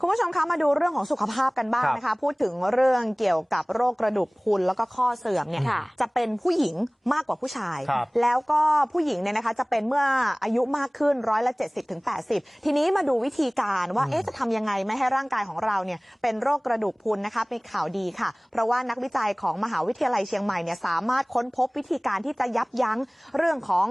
คุณผู้ชมคะมาดูเรื่องของสุขภาพกันบ้างครับนะคะ พูดถึงเรื่องเกี่ยวกับโรคกระดูกพรุนแล้วก็ข้อเสื่อมเนี่ยค่ะจะเป็นผู้หญิงมากกว่าผู้ชายครับแล้วก็ผู้หญิงเนี่ยนะคะจะเป็นเมื่ออายุมากขึ้นร้อยละ70ถึง80ทีนี้มาดูวิธีการว่าเอ๊ะจะทำยังไงไม่ให้ร่างกายของเราเนี่ยเป็นโรคกระดูกพรุนนะคะเป็นข่าวดีค่ะ เพราะว่านักวิจัยของมหาวิทยาลัยเชียงใหม่เนี่ยสามารถค้นพบวิธีการที่จะยับยั้งเรื่องของ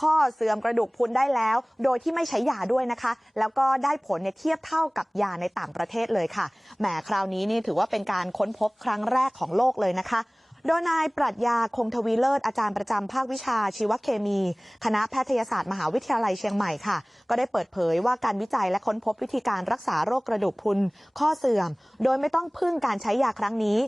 ข้อเสื่อมกระดูกพรุนได้แล้ว โดยที่ไม่ใช้ยาด้วยนะคะ แล้วก็ได้ผลเนี่ยเทียบเท่ากับยาในต่างประเทศเลยค่ะแหมคราวนี้นี่ถือว่าเป็นการค้นพบครั้งแรกของโลกเลยนะคะ โดยนายปรัชญาคงทวีเลิศอาจารย์ประจำภาควิชาชีวเคมี คณะแพทยศาสตร์มหาวิทยาลัยเชียงใหม่ค่ะ ก็ได้เปิดเผยว่าการวิจัยและค้นพบวิธีการรักษาโรคกระดูกพรุนข้อเสื่อม โดยไม่ต้องพึ่งการใช้ยาครั้งนี้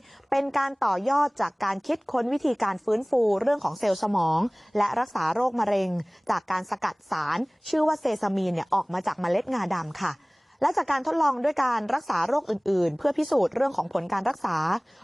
เป็นการต่อยอดจากการคิดค้นวิธีการฟื้นฟูเรื่องของเซลล์สมอง และรักษาโรคมะเร็ง จากการสกัดสาร ชื่อว่าเซซามีนเนี่ยออกมาจากเมล็ดงาดำค่ะ และจากการทดลองด้วยการรักษาโรคอื่น ๆ เพื่อพิสูจน์เรื่องของผลการรักษา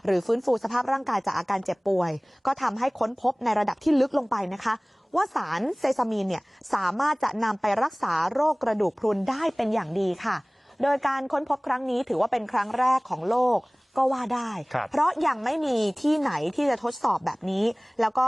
หรือฟื้นฟูสภาพร่างกายจากอาการเจ็บป่วย ก็ทำให้ค้นพบในระดับที่ลึกลงไปนะคะ ว่าสารเซซามีนเนี่ยสามารถจะนำไปรักษาโรคกระดูกพรุนได้เป็นอย่างดีค่ะ โดยการค้นพบครั้งนี้ถือว่าเป็นครั้งแรกของโลกก็ว่าได้ครับเพราะยังไม่มีที่ไหนที่จะทดสอบแบบนี้ แล้วก็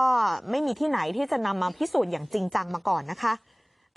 ไม่มีที่ไหนที่จะนำมาพิสูจน์อย่างจริงจังมาก่อนนะคะ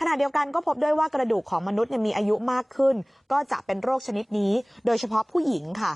ขณะเดียวกันก็พบด้วยว่ากระดูกของมนุษย์มีอายุมากขึ้น ก็จะเป็นโรคชนิดนี้ โดยเฉพาะผู้หญิงค่ะ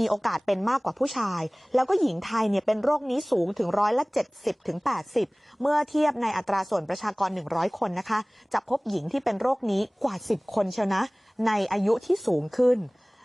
มีโอกาสเป็นมากกว่าผู้ชาย แล้วก็หญิงไทยเนี่ยเป็นโรคนี้สูงถึงร้อยละ 70ถึง80 เมื่อเทียบในอัตราส่วนประชากร 100 คนนะคะ จะพบหญิงที่เป็นโรคนี้กว่า 10 คนเชียวนะ ในอายุที่สูงขึ้น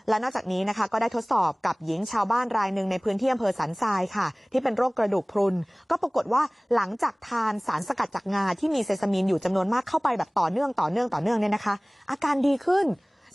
และนอกจากนี้นะคะก็ได้ทดสอบกับหญิงชาวบ้านรายหนึ่งในพื้นที่อำเภอสันทรายค่ะ ที่เป็นโรคกระดูกพรุน ก็ปรากฏว่าหลังจากทานสารสกัดจากงาที่มีเซซามีนอยู่จำนวนมากเข้าไปแบบต่อเนื่องต่อเนื่องต่อเนื่องเนี่ยนะคะ อาการดีขึ้น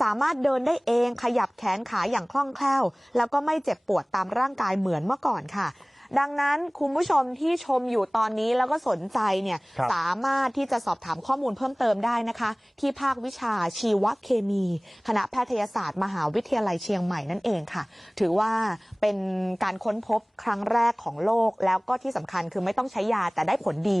สามารถเดินได้เองขยับแขนขาอย่างคล่องแคล่ว แล้วก็ไม่เจ็บปวดตามร่างกายเหมือนเมื่อก่อนค่ะ ดังนั้นคุณผู้ชมที่ชมอยู่ตอนนี้แล้วก็สนใจเนี่ยครับสามารถที่จะสอบถามข้อมูลเพิ่มเติมได้นะคะ ที่ภาควิชาชีวเคมี คณะแพทยศาสตร์ มหาวิทยาลัยเชียงใหม่นั่นเองค่ะ ถือว่าเป็นการค้นพบครั้งแรกของโลก แล้วก็ที่สำคัญคือไม่ต้องใช้ยาแต่ได้ผลดี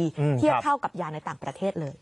อืมเทียบครับเท่ากับยาในต่างประเทศเลย